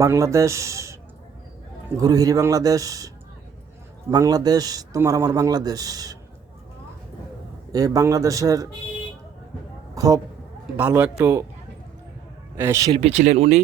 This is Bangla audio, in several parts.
বাংলাদেশ গুরুহিরি বাংলাদেশ বাংলাদেশ, তোমার আমার বাংলাদেশ। এই বাংলাদেশের খুব ভালো একটু শিল্পী ছিলেন উনি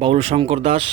বাউল শঙ্কর দাস।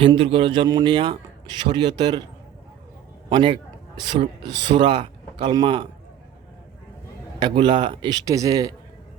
হিন্দুর ঘরে জন্ম নিয়া, শরীয়তের অনেক সুরা, কালমা এগুলা স্টেজে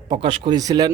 প্রকাশ করেছিলেন।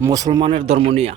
মুসলমানের ধর্ম নিয়া।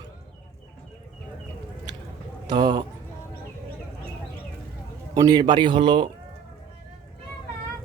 তো উনির বাড়ি হলো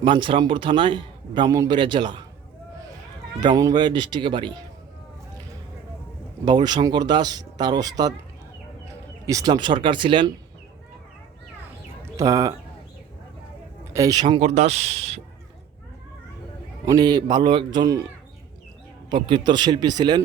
বাঞ্ছারামপুর থানায়, ব্রাহ্মণবাড়িয়া জেলা। ব্রাহ্মণবাড়িয়া ডিস্ট্রিক্টে বাড়ি। বাউল শঙ্কর দাস, তার ওস্তাদ ইসলাম সরকার ছিলেন। তা এই শঙ্কর দাস, উনি ভালো একজন প্রকৃত শিল্পী ছিলেন।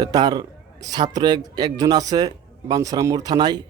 তো তার ছাত্র এক- একজন আছে বানসারামুর থানায়,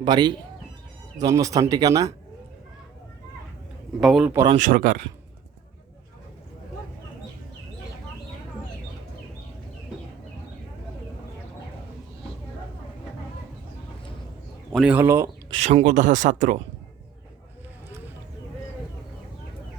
বাড়ি, জন্মস্থান, ঠিকানা, বাউল পরাণ সরকার। উনি হলো শঙ্কর দাসের ছাত্র।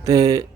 তে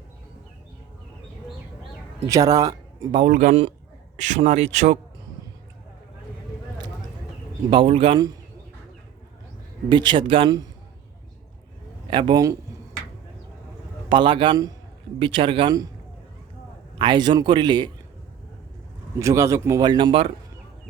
যারা বাউল গান শোনার ইচ্ছুক বাউল গান, বিচ্ছেদ গান এবং পালা গান, বিচার গান আয়োজন করিলে যোগাযোগ মোবাইল নাম্বার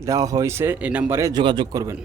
দেওয়া হয়েছে। এই নাম্বারে যোগাযোগ করবেন।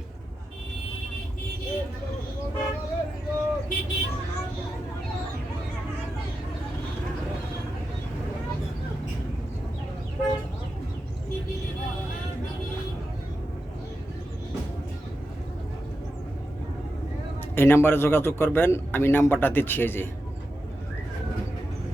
এই নাম্বারে যোগাযোগ করবেন, আমি নাম্বারটা দিচ্ছি এই যে।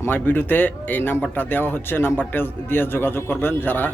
আমার ভিডিওতে এই নাম্বারটা দেওয়া হচ্ছে, নাম্বারটা দিয়ে যোগাযোগ করবেন, যারা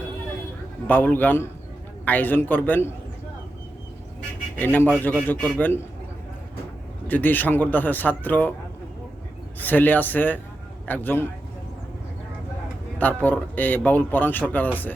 বাউল গান আয়োজন করবেন, এই নাম্বারে যোগাযোগ করবেন। যদি শঙ্কর দাসের ছাত্র, ছেলে আছে, একজন, তারপর এই বাউল পরাণ সরকার আছে।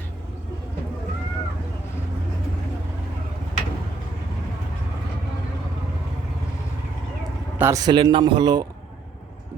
তার ছেলের নাম হলো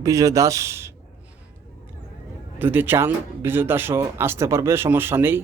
বিজয় দাস। যদি চান বিজয় দাসও আসতে পারবে, সমস্যা নেই।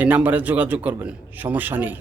এই নাম্বারে যোগাযোগ করবেন, সমস্যা নেই।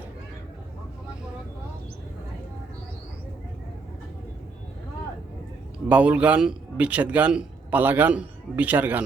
বাউল গান, বিচ্ছেদ গান, পালা গান, বিচার গান,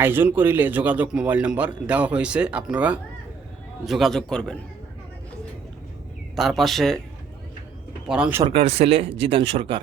আয়োজন করিলে যোগাযোগ মোবাইল নাম্বার দেওয়া হয়েছে, আপনারা যোগাযোগ করবেন। তার পাশে পরাণ সরকারের ছেলে জিদান সরকার।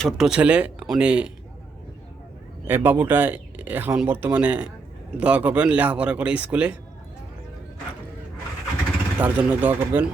ছোট্ট ছেলে, উনি এই বাবুটা এখন বর্তমানে দোয়া করবেন, লেখাপড়া করে স্কুলে। তার জন্য দোয়া করবেন।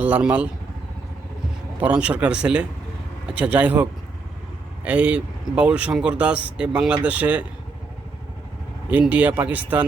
আল্লাহর মাল, পরাণ সরকার ছেলে। আচ্ছা যাই হোক, এই বাউল শঙ্কর দাস এই বাংলাদেশে, ইন্ডিয়া, পাকিস্তান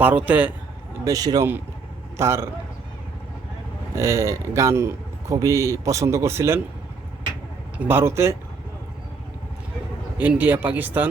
ভারতে বেশিরম তার গান খুবই পছন্দ করছিলেন। ভারতে ইন্ডিয়া, পাকিস্তান,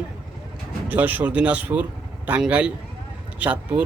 জয়সর, দিনাজপুর, টাঙ্গাইল, চাঁদপুর,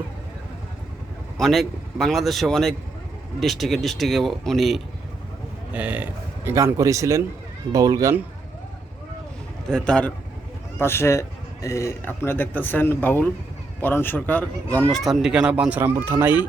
অনেক, বাংলাদেশে অনেক ডিস্ট্রিক্টে ডিস্ট্রিক্টে উনি গান করেছিলেন, বাউল গান। তার পাশে আপনারা দেখতেছেন বাউল। পরাণ সরকার, জন্মস্থান ঠিকানা বাঞ্ছারামপুর থানায়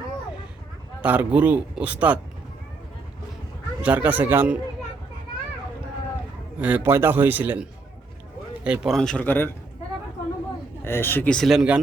তার গুরু উস্তাদ যার কাছে গান পয়দা হয়েছিলেন। এই পরাণ সরকারের শিখেছিলেন গান।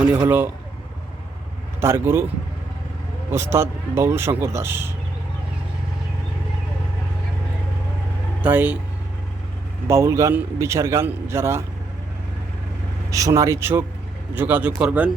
উনি হলো তার গুরু ওস্তাদ বাউল শঙ্কর দাস। তাই বাউল গান, বিচার গান যারা শোনার ইচ্ছুক যোগাযোগ করবেন,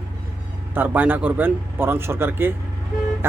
তার বায়না করবেন পরাণ সরকারকে।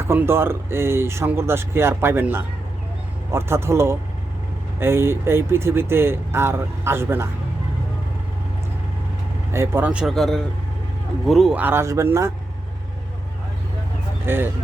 এখন তো আর এই শঙ্কর দাসকে আর পাইবেন না। অর্থাৎ হলো এই এই পৃথিবীতে আর আসবে না। এই পরাণ সরকারের গুরু আর আসবেন না।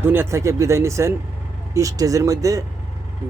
দুনিয়া থেকে বিদায় নিছেন। স্টেজের মধ্যে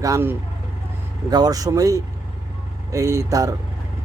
গান গাওয়ার সময় এই তার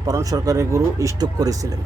পরম সরকারের গুরু স্টক করেছিলেন।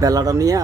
বেলাটা নিয়ে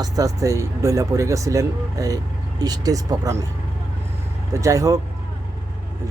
আস্তে আস্তে ডইলা পড়ে গেছিলেন এই স্টেজ প্রোগ্রামে। তো যাই হোক,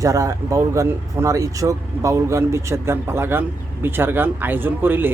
যারা বাউল গান শোনার ইচ্ছুক, বাউল গান, বিচ্ছেদ গান, পালা গান, বিচার গান আয়োজন করিলে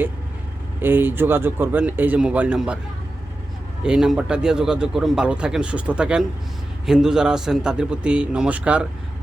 এই যোগাযোগ করবেন এই যে মোবাইল নাম্বার। এই নাম্বারটা দিয়ে যোগাযোগ করুন, ভালো থাকেন, সুস্থ থাকেন। হিন্দু যারা আছেন, তাদের প্রতি নমস্কার।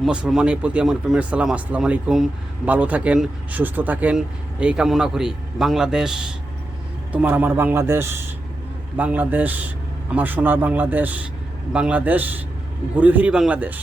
মুসলমানের প্রতি আমার প্রেমের সালাম। আসসালামু আলাইকুম। ভালো থাকেন, সুস্থ থাকেন। এই কামনা করি। বাংলাদেশ, তোমার আমার বাংলাদেশ বাংলাদেশ, আমার সোনার বাংলাদেশ বাংলাদেশ ঘুরি বাংলাদেশ।